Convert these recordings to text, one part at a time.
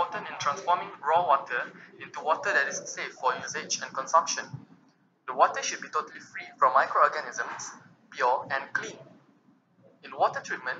important in transforming raw water into water that is safe for usage and consumption. The water should be totally free from microorganisms, pure and clean. In water treatment,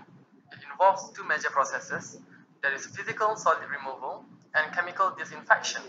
it involves two major processes, that is physical solid removal and chemical disinfection.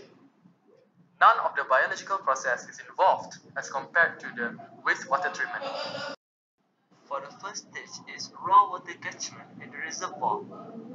None of the biological process is involved as compared to the wastewater treatment. For the first stage is raw water catchment in the reservoir.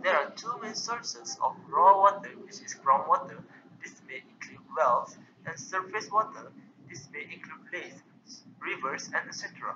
There are two main sources of raw water which is groundwater, this may include wells, and surface water, this may include lakes, rivers, and etc.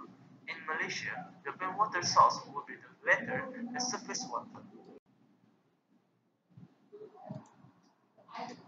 In Malaysia, the main water source will be the latter, the surface water.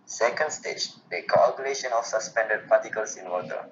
Second stage, the coagulation of suspended particles in water.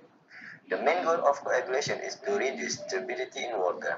The main goal of coagulation is to reduce turbidity in water.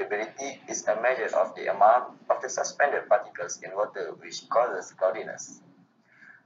Turbidity is a measure of the amount of the suspended particles in water which causes cloudiness.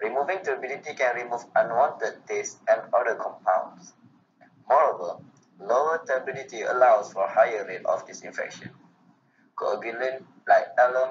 Removing turbidity can remove unwanted taste and other compounds. Moreover, lower turbidity allows for higher rate of disinfection. Coagulant like alum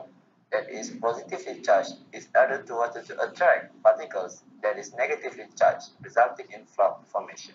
that is positively charged is added to water to attract particles that is negatively charged, resulting in floc formation.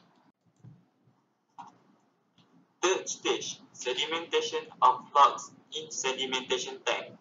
Third stage, sedimentation of flocs in sedimentation tank.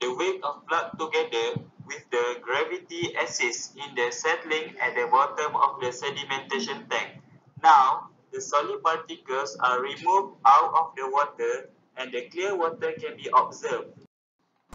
The weight of flocs together with the gravity assists in the settling at the bottom of the sedimentation tank. Now, the solid particles are removed out of the water and the clear water can be observed.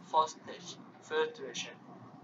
Fourth stage, filtration.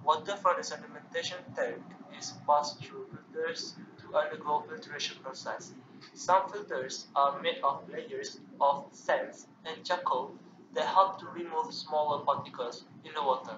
Water from the sedimentation tank is passed through filters to undergo filtration process. Some filters are made of layers of sands and charcoal that help to remove smaller particles in the water.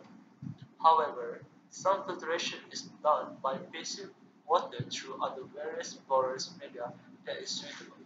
However, some filtration is done by passing water through other various porous media that is suitable.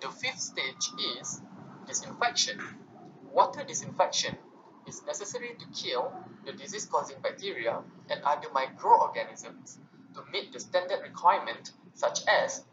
The fifth stage is disinfection. Water disinfection is necessary to kill the disease-causing bacteria and other microorganisms to meet the standard requirement such as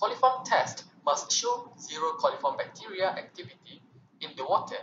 coliform test must show zero coliform bacteria activity in the water,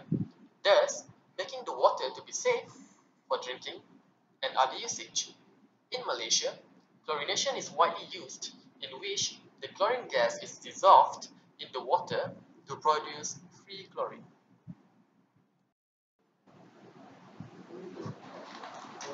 thus making the water to be safe for drinking and other usage. In Malaysia, chlorination is widely used in which the chlorine gas is dissolved in the water to produce free chlorine.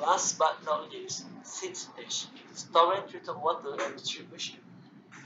Last but not least, sixth stage, storing treated water and distribution.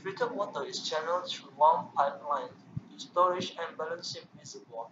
Treated water is channeled through one pipeline to storage and balancing reservoir.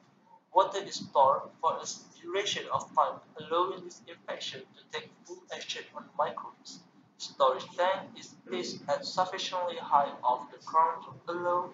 Water is stored for a duration of time, allowing disinfection to take full action on microbes. Storage tank is placed at sufficiently high off the ground to allow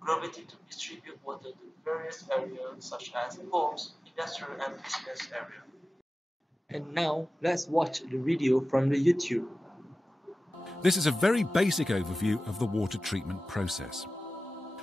gravity to distribute water to various areas such as homes, industrial and business area. And now, let's watch the video from the YouTube. This is a very basic overview of the water treatment process.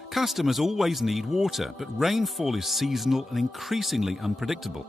Customers always need water, but rainfall is seasonal and increasingly unpredictable.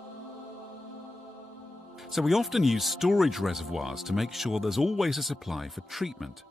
So we often use storage reservoirs to make sure there's always a supply for treatment.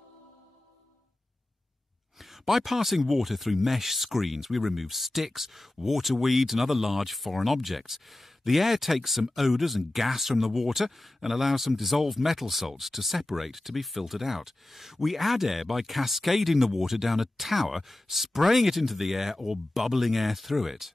By passing water through mesh screens, we remove sticks, water weeds, and other large foreign objects. The air takes some odours and gas from the water and allows some dissolved metal salts to separate to be filtered out. We add air by cascading the water down a tower, spraying it into the air, or bubbling air through it.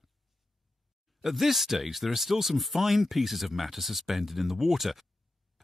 At this stage, there are still some fine pieces of matter suspended in the water,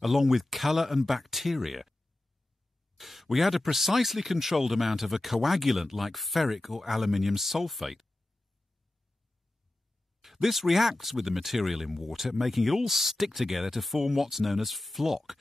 along with colour and bacteria. We add a precisely controlled amount of a coagulant like ferric or aluminium sulfate. This reacts with the material in water, making it all stick together to form what's known as floc.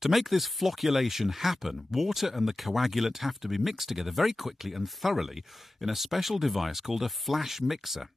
To make this flocculation happen, water and the coagulant have to be mixed together very quickly and thoroughly in a special device called a flash mixer.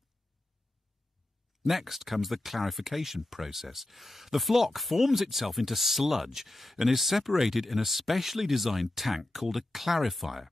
Next comes the clarification process. The floc forms itself into sludge and is separated in a specially designed tank called a clarifier.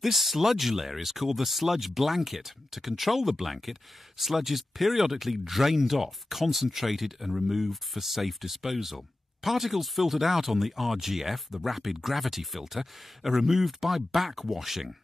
This sludge layer is called the sludge blanket. To control the blanket, sludge is periodically drained off, concentrated, and removed for safe disposal. Particles filtered out on the RGF, the rapid gravity filter, are removed by backwashing.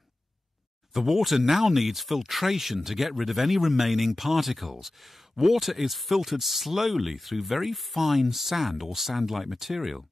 The water now needs filtration to get rid of any remaining particles. Water is filtered slowly through very fine sand or sand like material.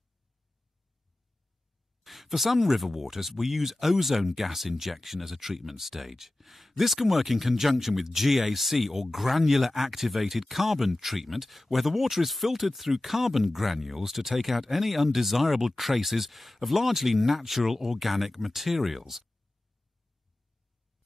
For some river waters, we use ozone gas injection as a treatment stage. This can work in conjunction with GAC or granular activated carbon treatment, where the water is filtered through carbon granules to take out any undesirable traces of largely natural organic materials.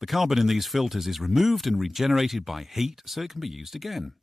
The carbon in these filters is removed and regenerated by heat so it can be used again.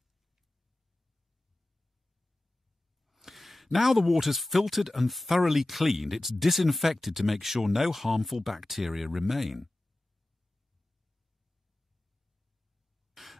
Now the water's filtered and thoroughly cleaned, it's disinfected to make sure no harmful bacteria remain.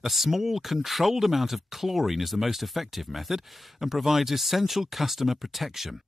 A small, controlled amount of chlorine is the most effective method and provides essential customer protection.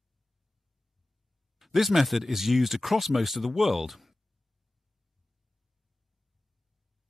This method is used across most of the world,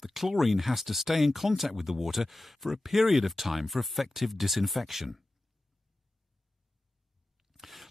the chlorine has to stay in contact with the water for a period of time for effective disinfection.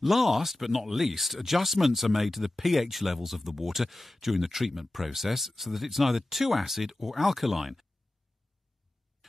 Last but not least, adjustments are made to the pH levels of the water during the treatment process so that it's neither too acid or alkaline.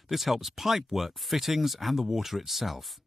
This helps pipework, fittings, and the water itself.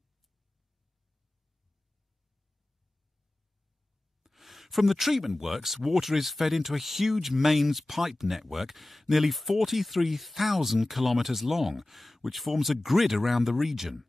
From the treatment works, water is fed into a huge mains pipe network nearly 43,000 kilometres long, which forms a grid around the region.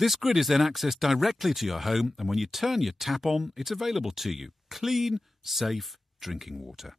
This grid is then accessed directly to your home, and when you turn your tap on, it's available to you clean, safe drinking water.